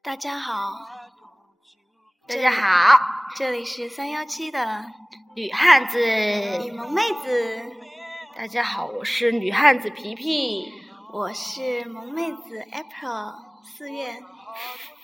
大家好，大家好，这里是三幺七的女汉子，女萌妹子。大家好，我是女汉子皮皮，我是萌妹子 April 四月。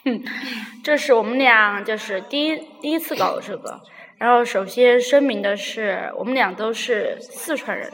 哼，这是我们俩就是第一第一次搞这个。然后首先声明的是，我们俩都是四川人，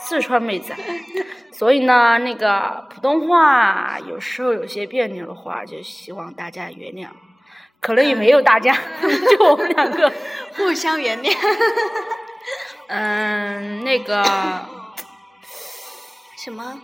四川妹子，所以呢，那个普通话有时候有些别扭的话，就希望大家原谅。可能也没有大家，就我们两个 互相原谅。嗯，那个。什么？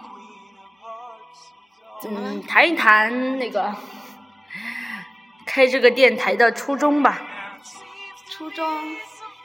怎么了？谈一谈那个开这个电台的初衷吧。初衷，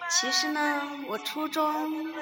其实呢，我初中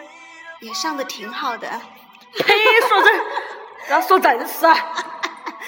也上的挺好的。呸！说这，要说正事啊。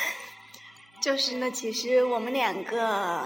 就是呢，其实我们两个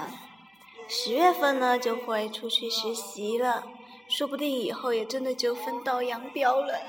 十月份呢就会出去实习了，说不定以后也真的就分道扬镳了。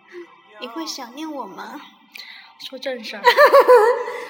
你会想念我吗？说正事儿，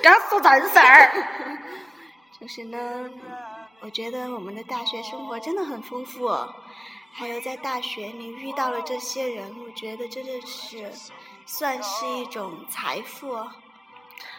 刚说正事儿。就是呢，我觉得我们的大学生活真的很丰富，还有在大学里遇到了这些人，我觉得真的是算是一种财富。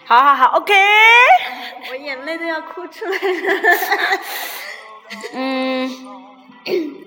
好好好，OK。我眼泪都要哭出来了。嗯。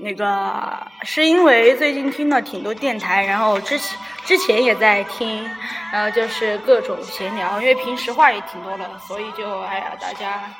那个是因为最近听了挺多电台，然后之前之前也在听，然后就是各种闲聊，因为平时话也挺多的，所以就哎呀大家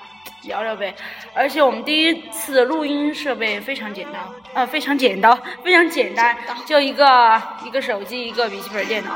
聊聊呗。而且我们第一次录音设备非常简单，呃非常简单，非常简单，就一个一个手机，一个笔记本电脑。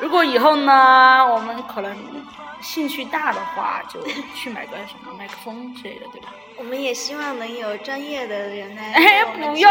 如果以后呢，我们可能。兴趣大的话，就去买个什么麦克风之类的，对吧？我们也希望能有专业的人来哎，不用，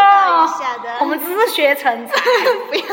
我们自学成才。不要。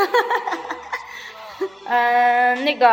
嗯，那个，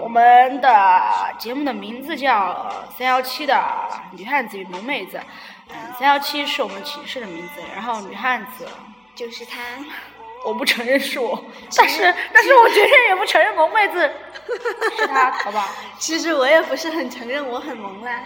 我们的节目的名字叫三幺七的女汉子与萌妹子。嗯，三幺七是我们寝室的名字，然后女汉子就是她。我不承认是我，但是但是我绝对也不承认萌妹子 是他，好吧？其实我也不是很承认我很萌啦。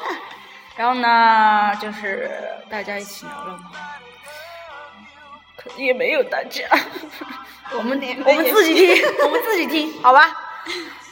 然后呢，就是大家一起聊聊嘛，可 也没有大家，我们 我们自己听，我们自己听，好吧？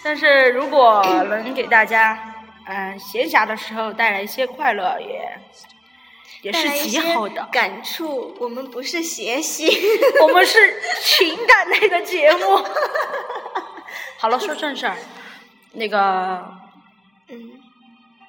但是如果能给大家嗯闲暇的时候带来一些快乐，也。也是极好的感触。我们不是学习，我们是情感类的节目。好了，说正事儿。那个，嗯，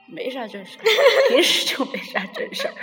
没啥正事儿，平时就没啥正事儿。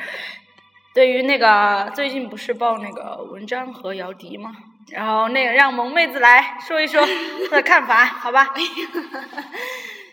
对于那个最近不是报那个文章和姚笛吗？然后那个让萌妹子来说一说她的看法，好吧？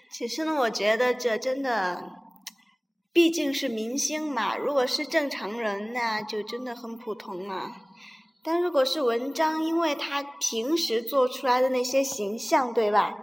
其实呢，我觉得这真的。毕竟是明星嘛，如果是正常人，那就真的很普通了。但如果是文章，因为他平时做出来的那些形象，对吧？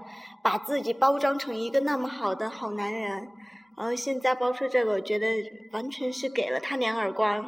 把自己包装成一个那么好的好男人，然后现在爆出这个，我觉得完全是给了他两耳光。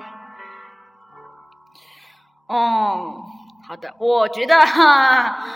哦，好的，我觉得哈，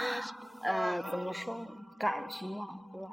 嗯，怎么说，感情嘛，对吧？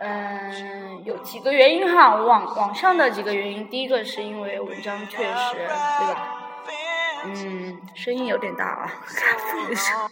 嗯，有几个原因哈，网网上的几个原因，第一个是因为文章确实，对吧？嗯，声音有点大啊，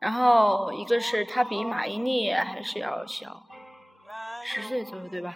然后一个是他比马伊琍还是要小十岁左右，对吧？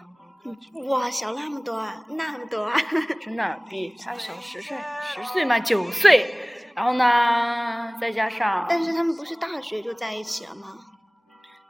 哇，小那么多啊，那么多啊！真的比他小十岁，十岁嘛，九岁。然后呢，再加上，但是他们不是大学就在一起了吗？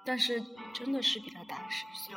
但是真的是比他大十岁，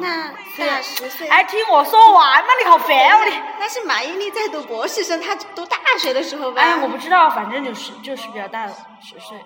那大十岁，哎，听我说完嘛，你好烦哦你。那是马伊琍在读博士生，她读大学的时候吧？哎，我不知道，反正就是就是比较大十岁，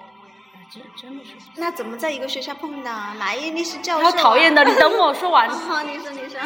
真真的是。那怎么在一个学校碰到？马伊琍是教授。好讨厌的，你等我说完。好，你说你说。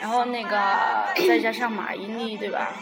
然后那个再加上马伊琍，对吧？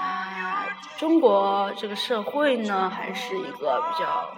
啊，中国这个社会呢，还是一个比较。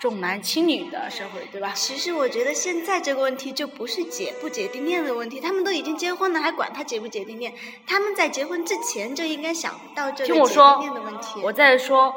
重男轻女的社会，对吧？其实我觉得现在这个问题就不是姐不姐弟恋的问题，他们都已经结婚了，还管他姐不姐弟恋？他们在结婚之前就应该想到这个姐弟恋的问题。我在说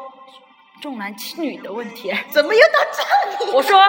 重男轻女的问题。怎么又到这里？我说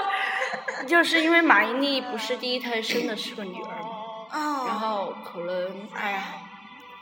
就是因为马伊琍不是第一胎生的是个女儿嘛，哦，然后可能哎呀，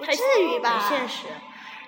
太不至于吧不现实。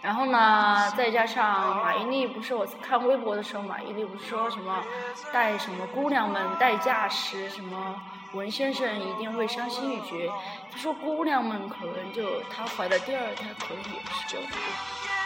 然后呢，再加上马伊琍不是我看微博的时候，马伊琍不是说什么带什么姑娘们待嫁时，什么文先生一定会伤心欲绝。他说姑娘们可能就她怀的第二胎可能也是这样。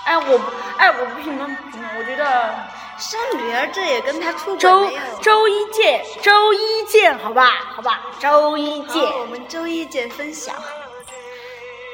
哎，我不哎我不评论评论，我觉得生女儿这也跟他出轨周。周一见周一见，好吧好吧，周一见。我们周一见分享。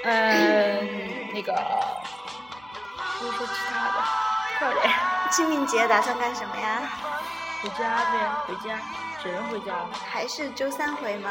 嗯，那个说说其他的，快点。清明节打算干什么呀？回家呗，回家，只能回家了。还是周三回吗？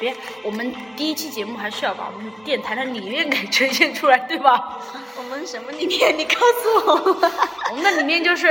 别，我们第一期节目还是要把我们电台的理念给呈现出来，对吧？我们什么理念？你告诉我。我们的理念就是，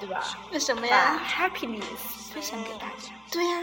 对吧？那什么呀？happiness 分享给大家。对呀、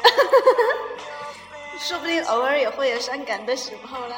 说不定偶尔也会有伤感的时候啦。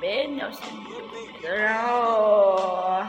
没聊心的，然后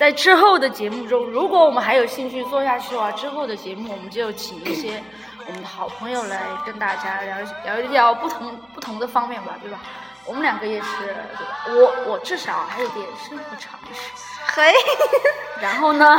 在之后的节目中，如果我们还有兴趣做下去的话，之后的节目我们就请一些我们的好朋友来跟大家聊聊一聊不同不同的方面吧，对吧？我们两个也是，对吧？我我至少还有点生活常识，嘿，然后呢，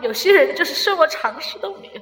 有些人就是生活常识都没有。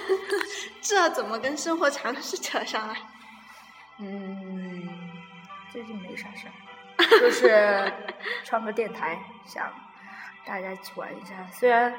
这怎么跟生活常识扯上了？嗯，最近没啥事儿，就是创个电台，想大家一起玩一下。虽然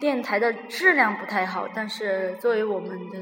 电台的质量不太好，但是作为我们的，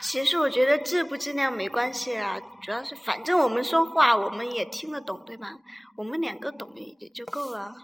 其实我觉得质不质量没关系啊，主要是反正我们说话我们也听得懂，对吧？我们两个懂也也就够了。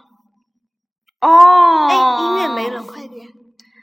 哦哎，音乐没了，快点！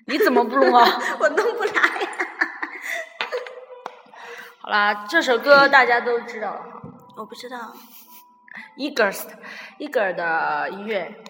你怎么不弄啊？我弄不来呀、好啦，这首歌大家都知道了哈我不知道。，Eagles Eager 的音乐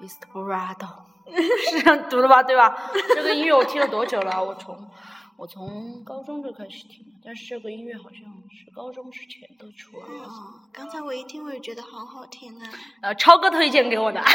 ，Desperado，是这样读的吧？对吧？这个音乐我听了多久了？我从我从高中就开始听了，但是这个音乐好像是高中之前都出了。哦，刚才我一听我就觉得好好听啊，呃，超哥推荐给我的。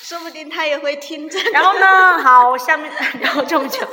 说不定他也会听这个。然后呢，好，下面聊这么久，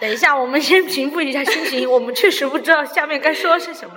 等一下，我们先平复一下心情，我们确实不知道下面该说是什么。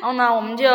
然后呢，我们就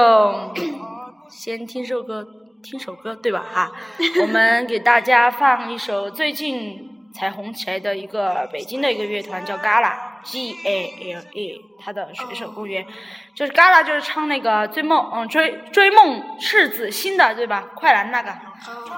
先听首歌，听首歌，对吧？哈，我们给大家放一首最近才红起来的一个北京的一个乐团，叫 Gala，G A L A，它的水手公园，就是 Gala，就是唱那个追梦，嗯，追追梦赤子心的，对吧？快男那个。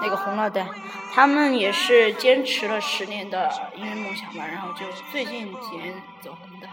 那个红了的，他们也是坚持了十年的音乐梦想吧，然后就最近几年走红的，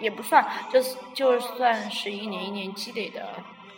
也不算，就是就算是一年一年积累的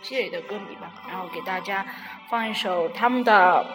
积累的歌迷吧，然后给大家放一首他们的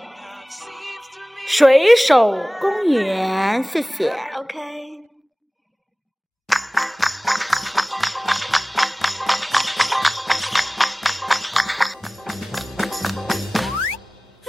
《水手公园》，谢谢。OK。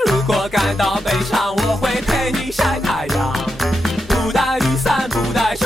如果感到悲伤，我会陪你晒太阳。不带雨伞，不带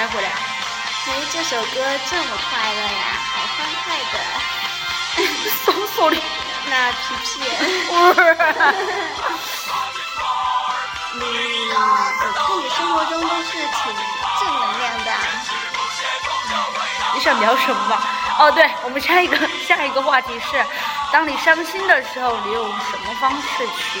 你伤心的时候，你用什么方式去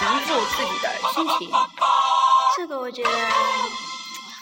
平复自己的心情？这个我觉得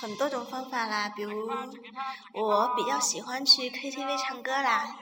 很多种方法啦，比如我比较喜欢去 KTV 唱歌啦，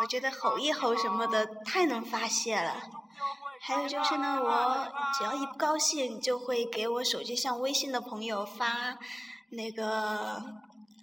我觉得吼一吼什么的太能发泄了。还有就是呢，我只要一不高兴，就会给我手机上微信的朋友发那个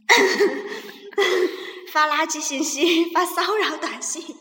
发垃圾信息、发骚扰短信。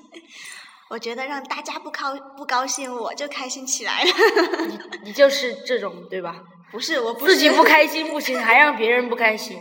我觉得让大家不高不高兴，我就开心起来了。你你就是这种对吧？不是，我不是自己不开心不行，还让别人不开心。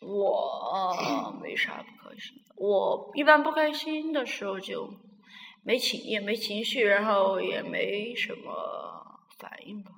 我没啥不开心，我一般不开心的时候就没情也没情绪，然后也没什么反应吧。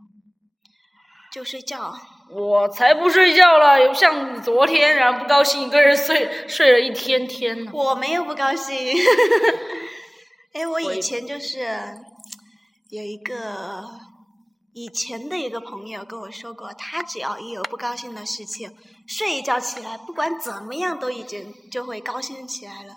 就睡觉。我才不睡觉了，有像你昨天，然后不高兴，一个人睡睡了一天天呢。我没有不高兴。哎，我我以前就是有一个以前的一个朋友跟我说过，他只要一有不高兴的事情，睡一觉起来，不管怎么样都已经就会高兴起来了。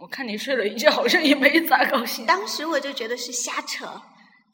我看你睡了一觉，好像也没咋高兴。当时我就觉得是瞎扯。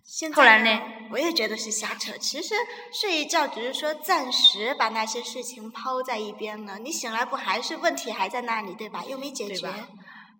现在后来呢我也觉得是瞎扯。其实睡一觉只是说暂时把那些事情抛在一边了，你醒来不还是问题还在那里，对吧？又没解决。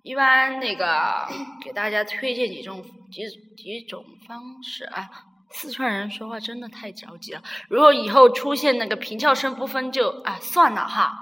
一般那个 给大家推荐几种几几种方式啊。四川人说话真的太着急了，如果以后出现那个平翘声不分就啊算了哈，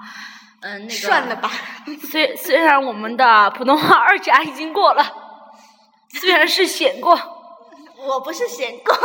嗯那个算了吧。虽虽然我们的普通话二甲已经过了，虽然是险过，我不是闲逛。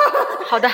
好的，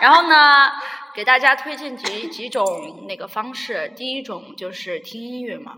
然后呢，给大家推荐几几种那个方式。第一种就是听音乐嘛，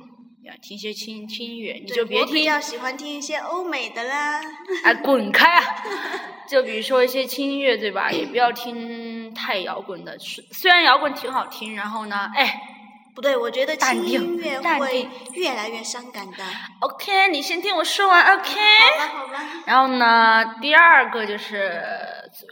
要，听些轻轻音乐，你就别听较喜欢听一些欧美的啦。哎，滚开啊！就比如说一些轻音乐，对吧？也不要听太摇滚的。虽虽然摇滚挺好听，然后呢，哎不对，我觉得淡轻音乐定会越来越伤感的。，OK，你先听我说完，OK。好吧，好吧。然后呢，第二个就是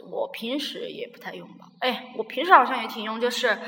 我平时也不太用吧，哎，我平时好像也挺用，就是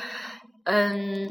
嗯，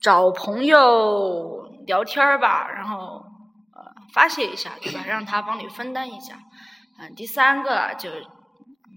找朋友聊天儿吧，然后呃发泄一下，对吧？让他帮你分担一下。嗯，第三个就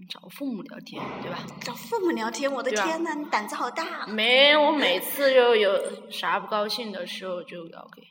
找父母聊天，对吧？找父母聊天，我的天呐，你胆子好大啊！没，我每次就有啥不高兴的时候，就要给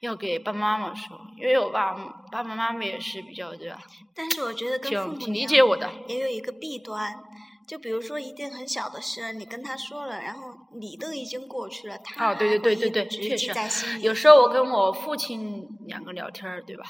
要给爸爸妈妈说，因为我爸爸爸妈妈也是比较对吧，但是我觉得跟父母挺挺理解我的。也有一个弊端，就比如说一件很小的事，你跟他说了，然后你都已经过去了，他哦，对对对对对，确实。有时候我跟我父亲两个聊天儿，对吧？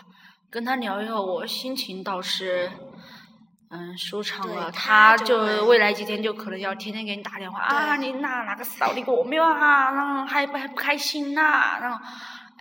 跟他聊以后，我心情倒是嗯舒畅了，他就未来几天就可能要天天给你打电话啊，对你哪哪个扫地过没有啊？然后还不还不开心呐、然后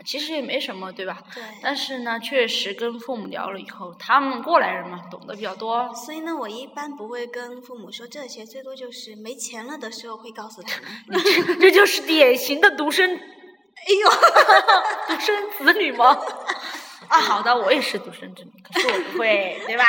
其实也没什么，对吧？对，但是呢，确实跟父母聊了以后，他们过来人嘛，懂得比较多。所以呢，我一般不会跟父母说这些，最多就是没钱了的时候会告诉他们。这就是典型的独生哎呦，独生子女吗？啊，好的，我也是独生子女，可是我不会，对吧？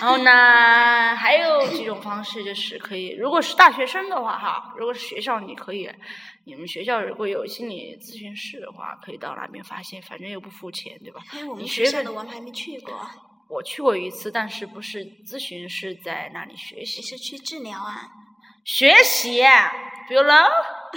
然后呢，还有几种方式，就是可以，如果是大学生的话，哈，如果是学校，你可以，你们学校如果有心理咨询室的话，可以到那边发现，反正又不付钱，对吧？哎，我们你学校的我们还没去过，我去过一次，但是不是咨询，是在那里学你习。是去治疗啊？学习，比如呢，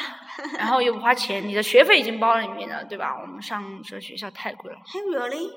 然后又不花钱，你的学费已经包里面了，对吧？我们上这学校太贵了。还 really？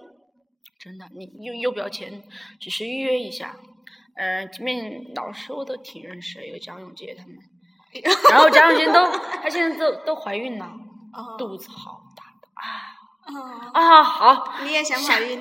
真的，你又又不要钱，只是预约一下。呃，前面老师我都挺认识的，有蒋永杰他们，然后蒋永杰都，她现在都都怀孕了，哦，肚子好大的哦，啊！好，你也想怀孕？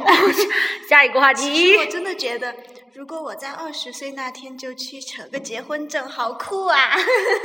下一个话题 我，真的觉得，如果我在二十岁那天就去扯个结婚证，好酷啊！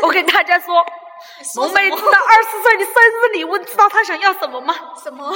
我跟大家说，说什么萌妹知道二十岁的生日礼物，知道她想要什么吗？什么？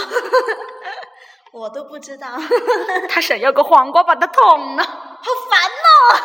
我都不知道，他想要个黄瓜把他捅了。好烦哦！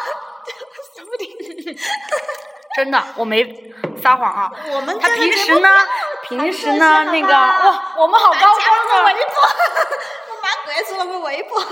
说不定真的，我没撒谎啊。我们他 平时呢平时呢那个哇，我们好高大家光啊微！博，我马鬼出了个围脖，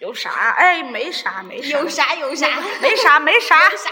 有啥？哎，没啥，没啥，有啥有啥，没啥，没啥。有啥。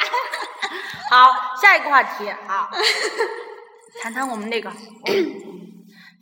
好，下一个话题啊，谈谈我们那个，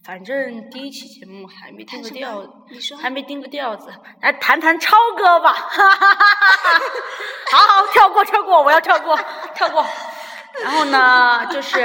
反正第一期节目还没定个调，子还没定个调子，来谈谈超哥吧。好好，跳过，跳过，我要跳过，跳过。然后呢，就是，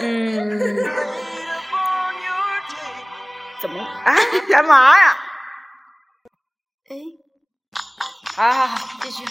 嗯，怎么啊？干嘛呀？哎，好好好，继续。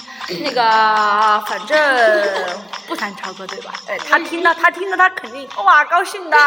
那个，反正不谈超哥对吧？哎，他听到他听到他肯定哇高兴的，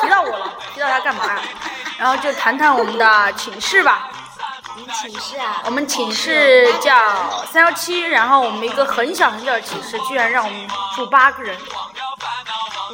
提到我了，提到他干嘛呀？然后就谈谈我们的寝室吧。你们寝室啊？我们寝室叫三幺七，然后我们一个很小很小的寝室，居然让我们住八个人。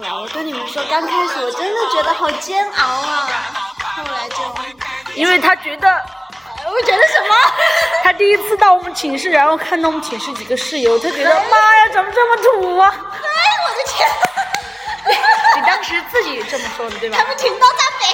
哇，我跟你们说，刚开始我真的觉得好煎熬啊，后来就，因为他觉得我觉得什么？他第一次到我们寝室，然后看到我们寝室几个室友，他觉得妈呀，怎么这么土啊！哎，我的天！你当时自己这么说的对吧他？们挺到大北。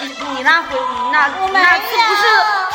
你你那回你那我没那次不是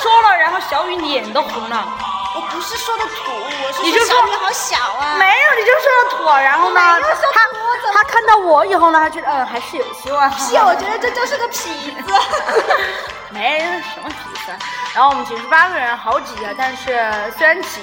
说了，然后小雨脸都红了。我不是说的土，我是说说小雨好小啊。没有，你就说的土，然后呢他他看到我以后呢，他觉得嗯还是有希望。屁，我觉得这就是个痞子。没什么痞子。然后我们寝室八个人，好挤啊，但是虽然挤，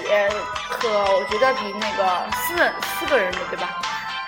可我觉得比那个四四个人的对吧，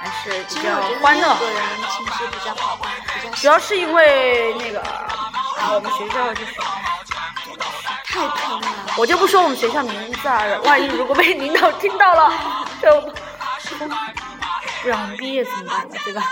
还是比较欢乐六。个人寝室比较好吧，比较主要是因为那个，啊，我们学校就是，太坑了。我就不说我们学校名字啊，万一如果被领导听到了，就不让我们毕业怎么办呢？对吧？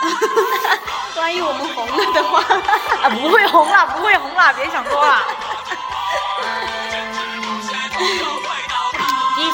万一我们红了的话，啊，不会红了，不会红了，别想多了。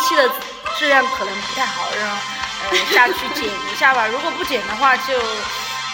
第一期的质量可能不太好，让呃下去剪一下吧。如果不剪的话，就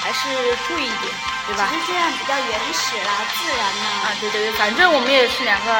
还是注意一点，对吧？其实这样比较原始啦，自然啊。，对对对，反正我们也是两个，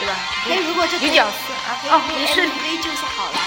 对吧？哎，如果这女屌丝啊！哦，你是 MV 就是好了。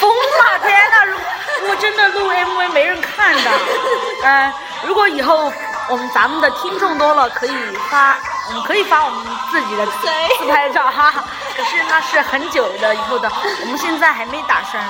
疯了！天呐，如如果真的录 MV 没人看的，呃，如果以后我们咱们的听众多了，可以发，我们可以发我们自己的自自拍照哈。可是那是很久的以后的，我们现在还没打算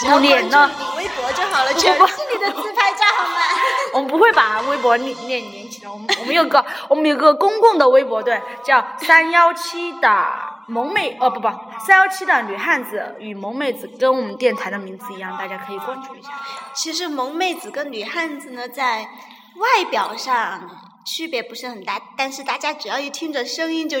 露脸呢。你微博就好了，不全不是你的自拍照好吗？我们不会把微博连连连起来，我们我们有个我们有个公共的微博，对，叫三幺七的萌妹，哦不不，三幺七的女汉子与萌妹子，跟我们电台的名字一样，大家可以关注一下。其实萌妹子跟女汉子呢，在外表上区别不是很大，但是大家只要一听着声音就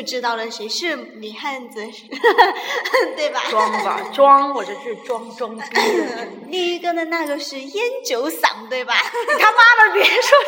知道了谁是女汉子，对吧？装吧，装，我这是装装逼。另一个呢，那个是烟酒嗓，对吧？你他妈的别说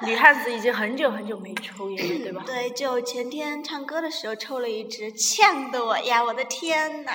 这，女汉子已经很久很久没抽烟了，对吧？对，就前天唱歌的时候抽了一支，呛的我呀！我的天呐！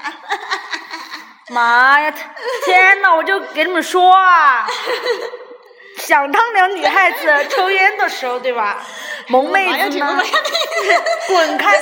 妈呀，天呐，我就给你们说啊，想当年女孩子 抽烟的时候，对吧？萌妹子呢，滚开，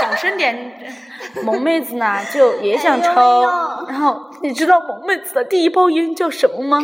小声点。萌妹子呢，就也想抽然后你知道萌妹子的第一包烟叫什么吗？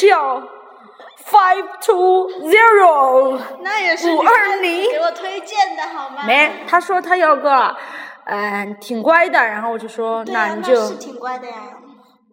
叫 Five Two Zero。那也是五二零给我推荐的好吗？没，他说他要个，嗯、挺乖的，然后我就说对呀、你就，是挺乖的呀。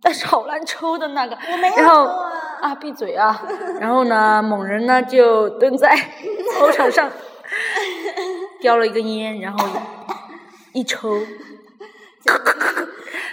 但是好难抽的那个，我没有然后啊啊闭嘴啊，然后呢，某人呢就蹲在操场上，叼了一根烟，然后一抽，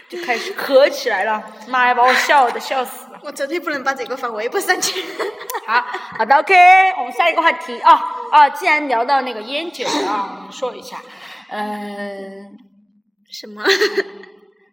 就开始咳起来了，妈呀，把我笑的笑死了。我绝对不能把这个放微博上去。好，好的，OK，我们下一个话题啊啊，既然聊到那个烟酒了啊，我们说一下，嗯、什么？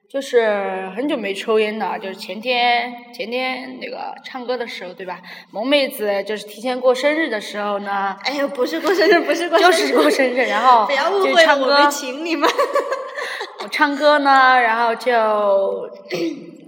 就是很久没抽烟了，就是前天前天那个唱歌的时候，对吧？萌妹子就是提前过生日的时候呢，哎呦，不是过生日，不是过生日就，是过生日，然后 不要误就会了，我没，请你们。我唱歌呢，然后就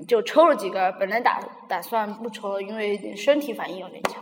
就抽了几个，本来打打算不抽了，因为身体反应有点强，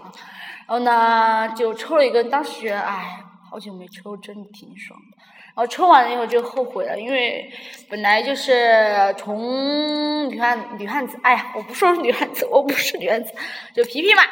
然后呢就抽了一根，当时觉得哎，好久没抽，真的挺爽的。然后抽完了以后就后悔了，因为本来就是从女汉女汉子，哎呀，我不说是女汉子，我不是女汉子，就皮皮嘛，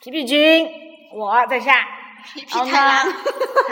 皮皮君，我在下，皮皮然后太郎，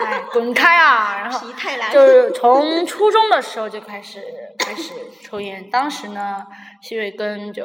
哎，滚开啊！然后就是从初中的时候就开始开始抽烟，当时呢，是因为跟就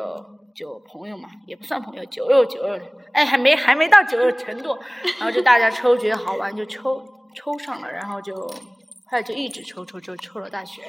就朋友嘛，也不算朋友，酒肉酒肉，哎，还没还没到酒肉程度，然后就大家抽觉得好玩就抽抽上了，然后就后来就一直抽抽抽抽了大学，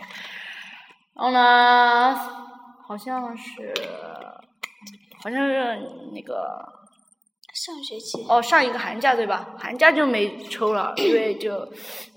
然后呢，好像是好像是那个上学期哦，上一个寒假对吧？寒假就没抽了，因为就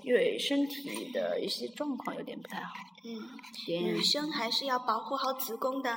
因为身体的一些状况有点不太好。嗯，点女生还是要保护好子宫的。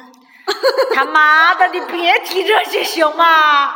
他妈的，你别提这些行吗？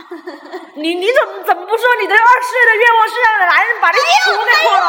你你怎么怎么不说你的二十岁的愿望是让男人把你衣服给脱了？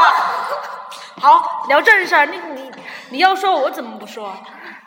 好，聊正事儿，你你你要说我怎么不说？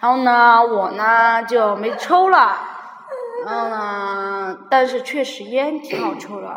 然后呢，我呢就没抽了。然后呢，但是确实烟挺好抽的。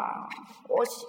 我喜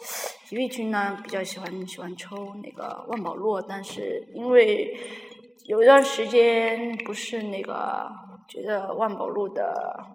体育君呢比较喜欢喜欢抽那个万宝路，但是因为有一段时间不是那个觉得万宝路的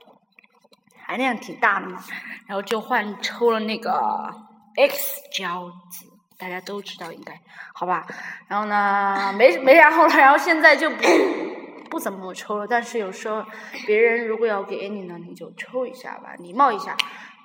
含量挺大的嘛，然后就换抽了那个 X 胶子，大家都知道应该好吧？然后呢，没没然后了，然后现在就不不怎么抽了，但是有时候别人如果要给你呢，你就抽一下吧，礼貌一下。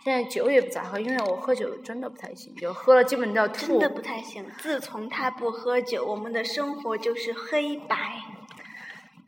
现在酒也不咋喝，因为我喝酒真的不太行，就喝了基本都要吐。真的不太行。自从他不喝酒，我们的生活就是黑白。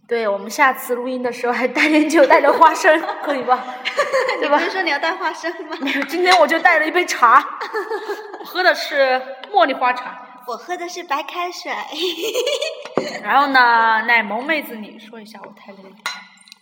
对，我们下次录音的时候还带点酒，带着花生，可以吧？你不是说你要带花生吗？没有，今天我就带了一杯茶，我喝的是茉莉花茶。我喝的是白开水。然后呢，奶萌妹子，你说一下，我太累了。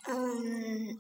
嗯，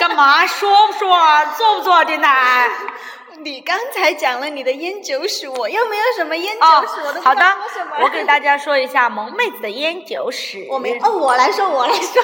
干嘛？说不说啊？做不做啊？电台？你刚才讲了你的烟酒史，我又没有什么烟酒哦史，我都，不好的我给大家说一下萌妹子的烟酒史。我没哦，我来说，我来说。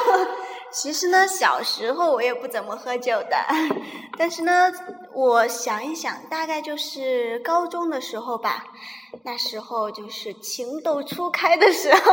其实呢，小时候我也不怎么喝酒的，但是呢，我想一想，大概就是高中的时候吧，那时候就是情窦初开的时候。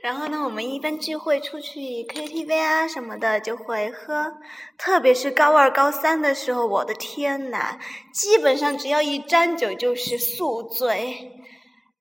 然后呢，我们一般聚会出去 KTV 啊什么的就会喝，特别是高二、高三的时候，我的天呐，基本上只要一沾酒就是宿醉。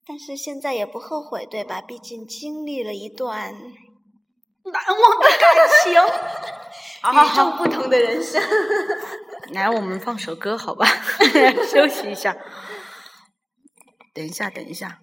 但是现在也不后悔，对吧？毕竟经历了一段难忘的感情。与众，不同的人生。来，我们放首歌，好吧？休息一下。等一下，等一下，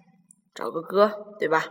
找个歌，对吧？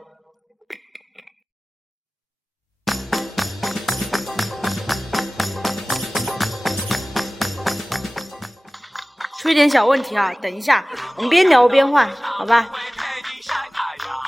出一点小问题啊，等一下，我们边聊边换，好吧？会陪你晒太阳，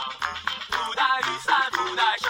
不带雨伞，不带手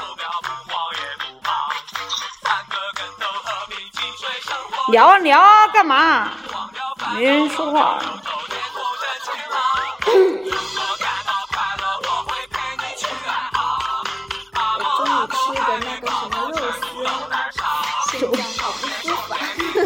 聊啊聊啊，干嘛？没人说话。我中午吃的那个什么肉丝，现在好不舒服啊。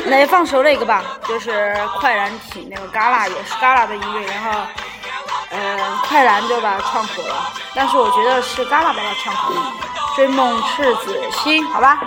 来放首那个吧，就是快燃挺那个旮旯，也是旮旯的音乐，然后，嗯、快燃就把它唱火了，但是我觉得是旮旯把它唱火了，《追梦赤子心》，好吧？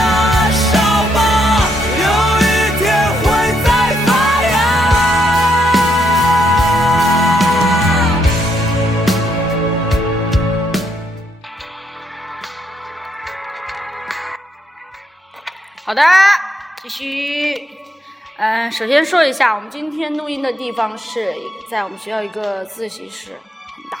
嗯，首先说一下，我们今天录音的地方是在我们学校一个自习室，很大，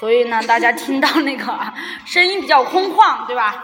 所以呢，大家听到那个声音比较空旷，对吧？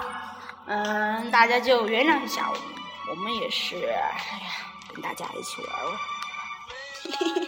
嗯，大家就原谅一下我们，我们也是，哎呀，跟大家一起玩玩。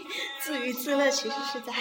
自娱自乐其实是在。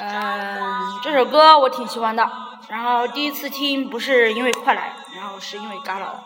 嗯，这首歌我挺喜欢的，然后第一次听不是因为快来，然后是因为嘎了。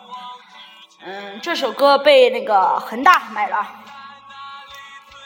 嗯，这首歌被那个恒大买了，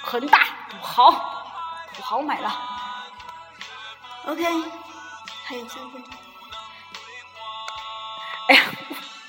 恒大土豪，土豪买了。OK，还有三分钟。哎呀，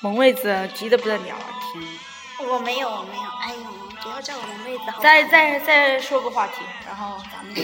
萌妹子急得不得了啊！天，我没有，我没有。哎呦，不要叫我萌妹子。再再再说个话题，然后咱们就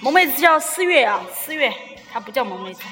萌妹子叫四月啊，四月，她不叫萌妹子。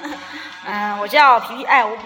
嗯，我叫皮皮，哎，我不，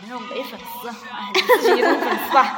反正没粉丝，哎，你自己弄粉丝吧。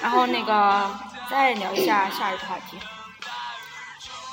然后那个再聊一下下一个话题，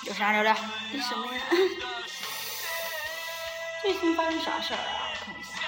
有啥聊聊？你什么呀？最近发生啥事儿啊？看一下，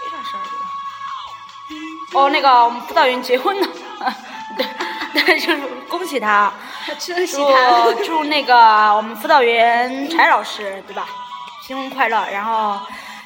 没啥事儿对吧？哦，那个我们辅导员结婚了，对对，就是恭喜他，恭喜祝他。祝那个我们辅导员柴老师对吧？新婚快乐，然后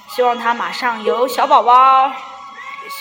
希望他马上有小宝宝，也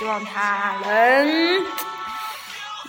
希望他能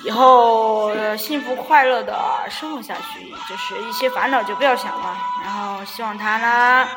以后幸福快乐的生活下去，就是一些烦恼就不要想了，然后希望他呢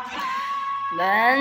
能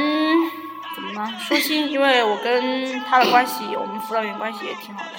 怎么呢？舒心，因为我跟他的关系，我们辅导员关系也挺好的，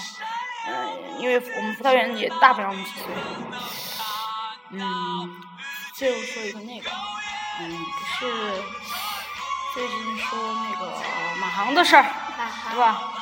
嗯、因为我们辅导员也大不了我们几岁。嗯，最后说一个那个，嗯，不是最近说那个马航的事儿，对吧？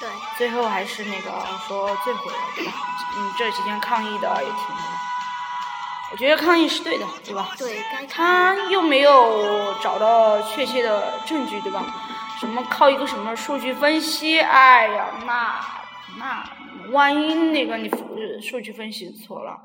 对，最后还是那个说最毁了，对吧？嗯，这几天抗议的也挺多的，我觉得抗议是对的，对吧？对该他又没有找到确切的证据，对吧？什么靠一个什么数据分析？哎呀，那那万一那个你数数据分析错了，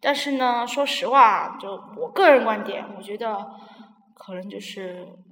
但是呢，说实话，就我个人观点，我觉得可能就是，嗯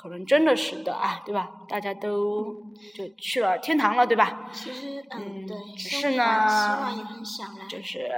可能真的是的啊，对吧？大家都就去了天堂了，对吧？其实嗯嗯对，只是呢希望也很小啦。就是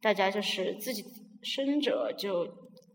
大家就是自己生者就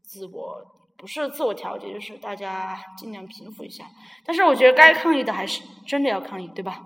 自我不是自我调节，就是大家尽量平复一下。但是我觉得该抗议的还是真的要抗议，对吧？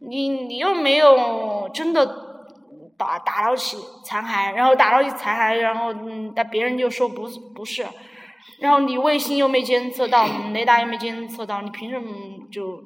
你你又没有真的打打捞起残骸，然后打捞起残骸，然后嗯，但别人就说不不是，然后你卫星又没监测到，雷达又没监测到，你凭什么就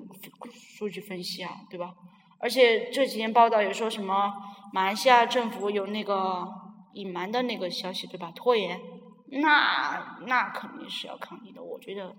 数据分析啊，对吧？而且这几天报道也说什么马来西亚政府有那个隐瞒的那个消息，对吧？拖延，那那肯定是要抗议的。我觉得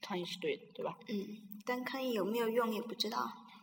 抗议是对的，对吧？嗯，但抗议有没有用也不知道。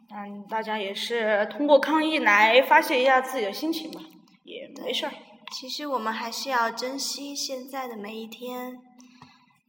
嗯，大家也是通过抗议来发泄一下自己的心情吧，也没事儿。其实我们还是要珍惜现在的每一天，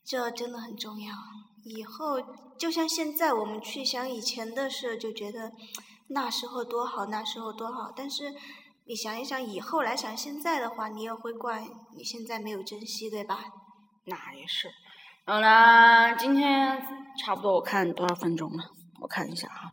这真的很重要。以后就像现在，我们去想以前的事，就觉得那时候多好，那时候多好。但是你想一想，以后来想现在的话，你也会怪你现在没有珍惜，对吧？那也是。然后呢，今天差不多我看多少分钟了？我看一下啊，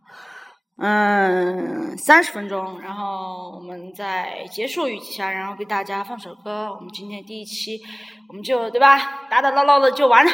嗯，三十分钟。然后我们再结束语气下，然后给大家放首歌。我们今天第一期，我们就对吧，打打闹闹的就完了。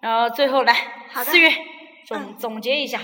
然后最后来，好的四月总嗯总结一下。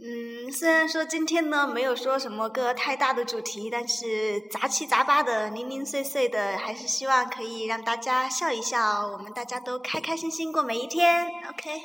嗯，虽然说今天呢没有说什么个太大的主题，但是杂七杂八的、零零碎碎的，还是希望可以让大家笑一笑，我们大家都开开心心过每一天。OK，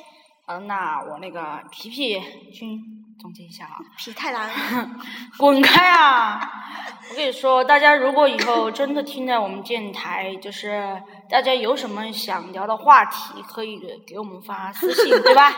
好，那我那个皮皮君总结一下啊。皮太郎，滚开啊！我跟你说，大家如果以后真的听到我们电台，就是大家有什么想聊的话题，可以给我们发私信，对吧？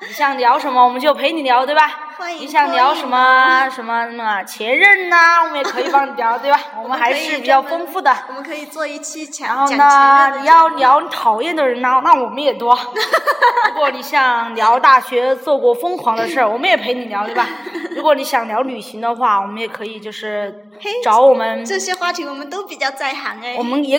你想聊什么，我们就陪你聊，对吧？欢迎你想聊什么什么什么前任呐、我们也可以帮你聊，对吧？我们还是比较丰富的。我们可以做一期前然后呢，任你要聊你讨厌的人呢，那我们也多。如果你想聊大学做过疯狂的事儿，我们也陪你聊，对吧？如果你想聊旅行的话，我们也可以就是嘿找我们，这些话题我们都比较在行哎。我们也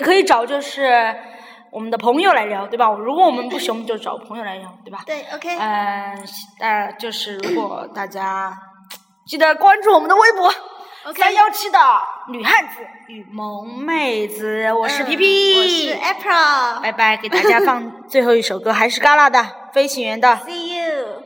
可以找就是我们的朋友来聊，对吧？如果我们不行，我们就找朋友来聊，对吧？对，OK。嗯，呃，就是如果大家记得关注我们的微博。三幺七的女汉子与萌妹子，我是皮皮，我是 April，拜拜，给大家放最后一首歌，还是嘎啦的《飞行员》的。See you。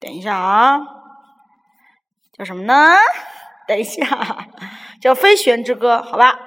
等一下啊，叫什么呢？等一下，叫《飞旋之歌》，好吧。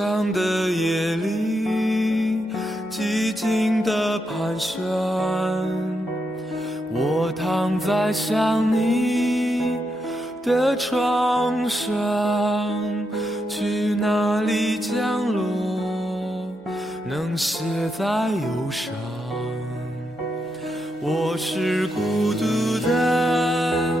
孤独的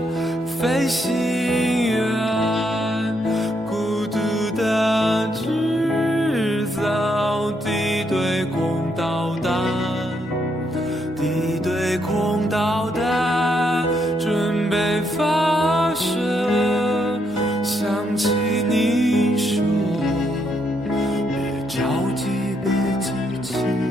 飞行。